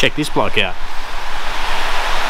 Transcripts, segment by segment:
Check this bloke out.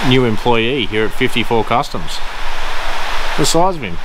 New employee here at 54 Customs. The size of him.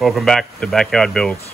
Welcome back to Backyard Builds.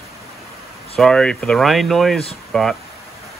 Sorry for the rain noise, but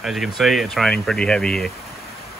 as you can see, it's raining pretty heavy here.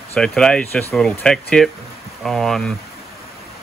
So today is just a little tech tip on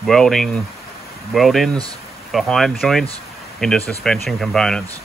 welding weld-ins for joints into suspension components.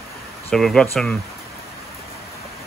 So we've got some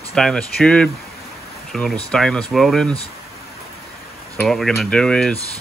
stainless tube, some little stainless weld-ins. So what we're going to do is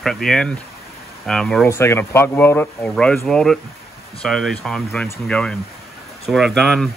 prep the end. Um, we're also going to plug weld it or rose weld it so these Heims joints can go in. So what I've done,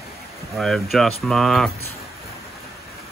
I have just marked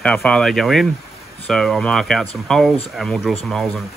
how far they go in. So I'll mark out some holes and we'll drill some holes in it.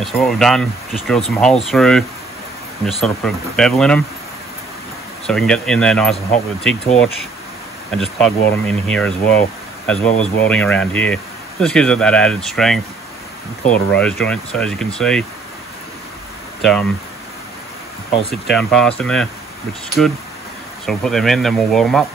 And so what we've done, just drilled some holes through and just sort of put a bevel in them so we can get in there nice and hot with a TIG torch and just plug weld them in here as well, as well as welding around here. Just gives it that added strength. Call it a rose joint, so as you can see, it, um, hole sits down past in there, which is good. So we'll put them in, then we'll weld them up.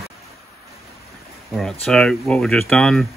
All right, so what we've just done,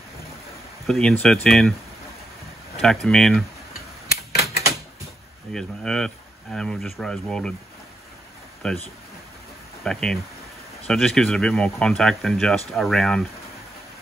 put the inserts in, tacked them in, there goes my earth, and then we've just rose welded those back in. So it just gives it a bit more contact than just around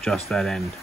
just that end.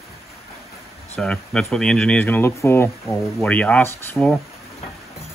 So that's what the engineer is going to look for, or what he asks for.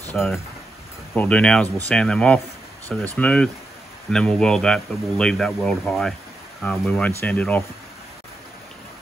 So what we'll do now is we'll sand them off so they're smooth, and then we'll weld that, but we'll leave that weld high. Um, we won't sand it off.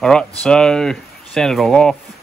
All right, so sand it all off.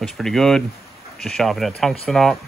Looks pretty good. Just sharpen our tungsten up.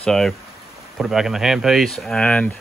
So put it back in the handpiece and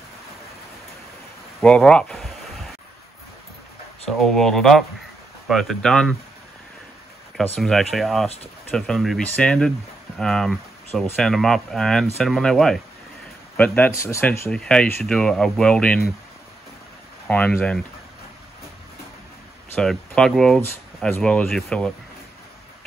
weld her up. So all welded up, both are done. Customs actually asked to, for them to be sanded. Um, so we'll sand them up and send them on their way. But that's essentially how you should do a weld-in Heims end. So plug welds as well as your fillet.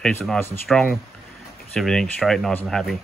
Keeps it nice and strong, keeps everything straight, nice and happy.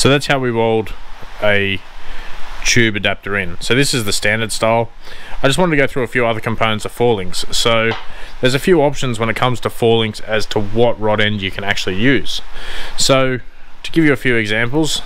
So that's how we weld a tube adapter in. So this is the standard style. I just wanted to go through a few other components of four links. So there's a few options when it comes to four links as to what rod end you can actually use. So to give you a few examples,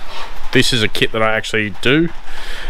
this is a kit that I actually do.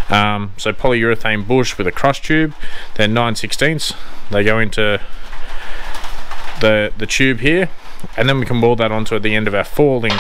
Um, so polyurethane bush with a cross tube. They're 9 16 They go into the, the tube here and then we can weld that onto at the end of our four link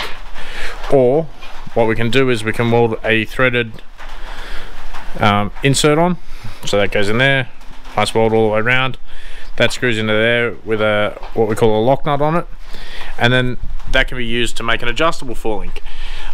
or what we can do is we can weld a threaded um, insert on. So that goes in there nice weld all the way around. That screws into there with a what we call a lock nut on it. And then that can be used to make an adjustable four link.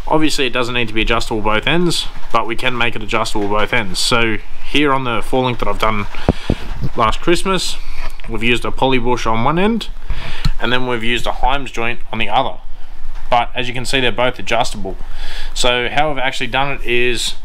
Obviously it doesn't need to be adjustable both ends but we can make it adjustable both ends. So here on the four link that I've done last Christmas we've used a poly bush on one end and then we've used a Heims joint on the other but as you can see they're both adjustable. So how I've actually done it is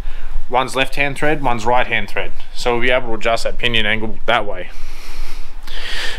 one's left hand thread one's right hand thread. So we'll be able to adjust that pinion angle that way.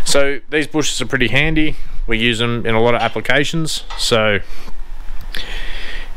So these bushes are pretty handy. We use them in a lot of applications. So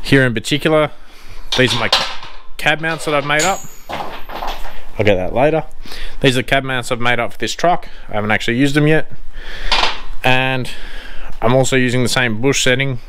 here in particular these are my cab mounts that I've made up. I'll get that later. These are the cab mounts I've made up for this truck. I haven't actually used them yet. And I'm also using the same bush setting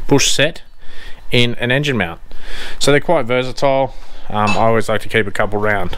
bush set in an engine mount. So they're quite versatile. Um, I always like to keep a couple round.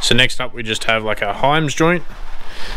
So next up we just have like a Heims joint.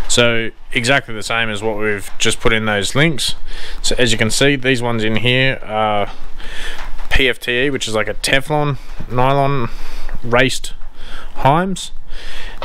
So exactly the same as what we've just put in those links. So as you can see these ones in here are PFTE which is like a Teflon nylon raced Heims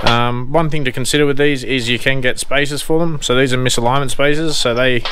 um, one thing to consider with these is you can get spaces for them. So these are misalignment spaces. So they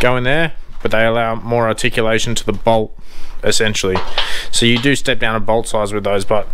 go in there but they allow more articulation to the bolt essentially. So you do step down a bolt size with those but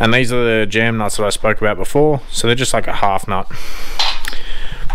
and these are the jam nuts that I spoke about before so they're just like a half nut.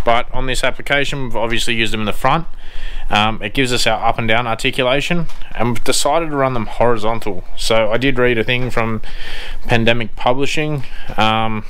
But on this application we've obviously used them in the front. Um, it gives us our up and down articulation and we've decided to run them horizontal. So I did read a thing from Pandemic Publishing um,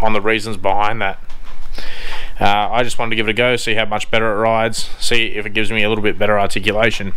on the reasons behind that uh, I just wanted to give it a go see how much better it rides see if it gives me a little bit better articulation.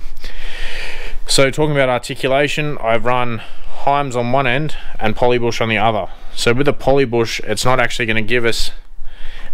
So talking about articulation I've run Heims on one end and Polybush on the other. So with the Polybush it's not actually going to give us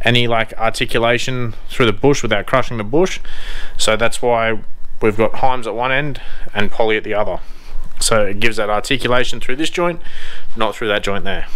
any like articulation through the bush without crushing the bush. So that's why we've got Heims at one end and poly at the other. So it gives that articulation through this joint not through that joint there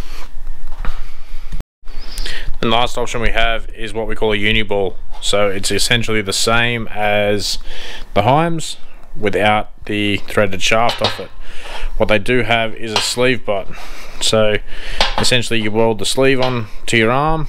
and the last option we have is what we call a uni ball. So it's essentially the same as the Heims without the threaded shaft off it. What they do have is a sleeve butt so essentially you weld the sleeve on to your arm.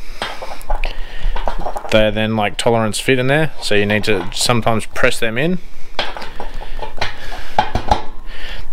They're then like tolerance fit in there so you need to sometimes press them in.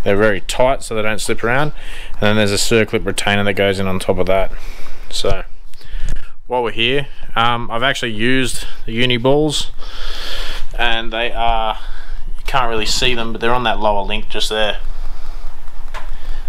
They're very tight so they don't slip around. And then there's a circlip retainer that goes in on top of that. So while we're here um, I've actually used the uni balls and they are you can't really see them but they're on that lower link just there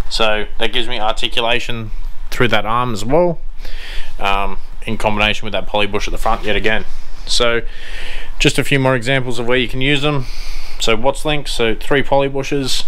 so that gives me articulation through that arm as well um, in combination with that poly bush at the front yet again. So just a few more examples of where you can use them. So what's link, so three poly bushes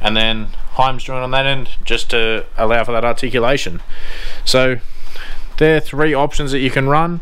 and then Heims joint on that end just to allow for that articulation. So there are three options that you can run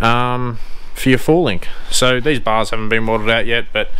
um, for your four link. So these bars haven't been modeled out yet, but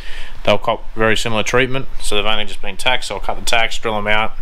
they'll cop very similar treatment. So they've only just been tacked, so I'll cut the tacks, drill them out,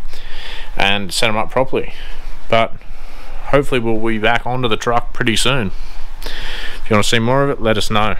and set them up properly. But hopefully we'll be back onto the truck pretty soon. If you want to see more of it, let us know.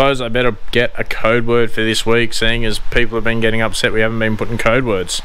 Suppose I better get a code word for this week, seeing as people have been getting upset we haven't been putting code words.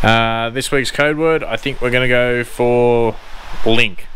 Uh, this week's code word, I think we're going to go for link.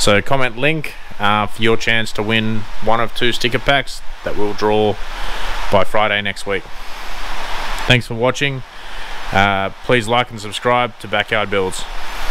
So comment link uh, for your chance to win one of two sticker packs that we'll draw by Friday next week. Thanks for watching. Uh, please like and subscribe to Backyard Builds.